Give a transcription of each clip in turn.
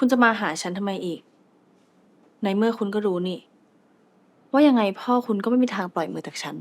คุณจะมาหาฉันทำไมอีก ในเมื่อคุณก็รู้นี่ ว่ายังไงพ่อคุณก็ไม่มีทางปล่อยมือจากฉัน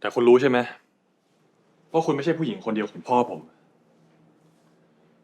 แต่คุณรู้ใช่ไหมว่าคุณไม่ใช่ผู้หญิงคนเดียวของพ่อผม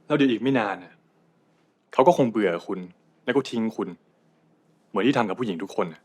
แล้วเดี๋ยวอีกไม่นานน่ะเขาก็คงเบื่อคุณ แล้วก็ทิ้งคุณ เหมือนที่ทำกับผู้หญิงทุกคนน่ะ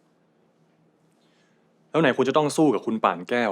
แล้วไหนคุณจะต้องสู้กับคุณป่านแก้ว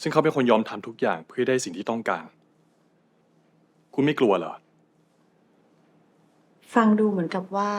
ซึ่งเขาเป็นคนยอมทำทุกอย่างเพื่อได้สิ่งที่ต้องการ คุณไม่กลัวเหรอ ฟังดูเหมือนกับว่า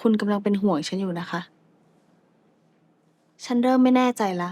คุณกำลังเป็นห่วงฉันอยู่นะคะ ฉันเริ่มไม่แน่ใจละ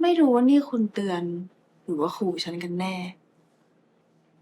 ไม่รู้ว่านี่คุณเตือน หรือว่าขู่ฉันกันแน่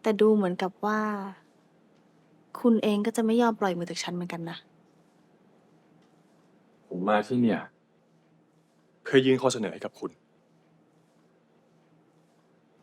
แต่ดูเหมือนกับว่า คุณเองก็จะไม่ยอมปล่อยมือจากฉันเหมือนกันนะ ผมมาที่เนี่ย เพื่อยื่นข้อเสนอให้กับคุณ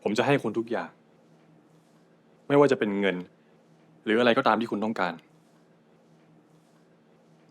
ผมจะให้คุณทุกอย่าง ไม่ว่าจะเป็นเงิน หรืออะไรก็ตามที่คุณต้องการ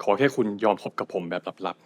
ขอแค่คุณยอมคบกับผมแบบลับ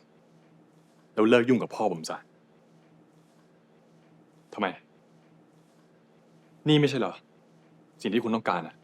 ๆ แล้วเลิกยุ่งกับพ่อผมซะทำไม นี่ไม่ใช่เหรอ สิ่งที่คุณต้องการอะ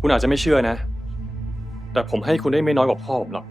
คุณอาจจะไม่เชื่อนะ แต่ผมให้คุณได้ไม่น้อยกว่าพ่อผมหรอก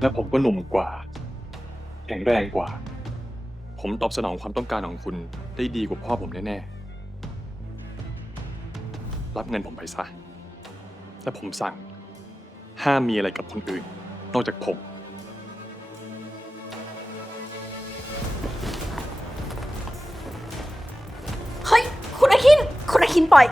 และผมก็หนุ่มกว่า แข็งแรงกว่า ผมตอบสนองความต้องการของคุณได้ดีกว่าพ่อผมแน่ๆ รับเงินผมไปซะ และผมสั่ง ห้ามมีอะไรกับคนอื่น นอกจากผม เฮ้ย คุณอาคิน คุณอาคินปล่อย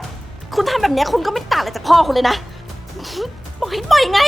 คุณทำแบบเนี้ยคุณก็ไม่ต่างอะไรจากพ่อคุณเลยนะบอกให้ปล่อยไง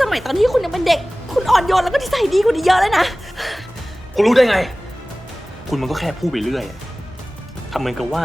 สมัยตอนที่คุณยังเป็นเด็ก คุณอ่อนโยนแล้วก็นิสัยดีกว่านี้เยอะเลยนะ คุณรู้ได้ไง คุณมันก็แค่พูดไปเรื่อยทำเหมือนกับว่า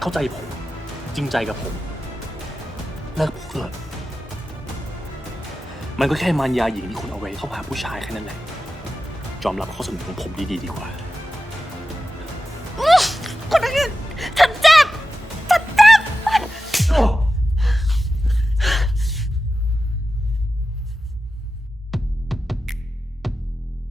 เข้าใจผม จริงใจกับผมเลิกพูดเถอะมันก็แค่มารยาหญิงที่คุณเอาไว้เข้าหาผู้ชายแค่นั้นแหละยอมรับข้อเสนอของผมดีๆดีกว่า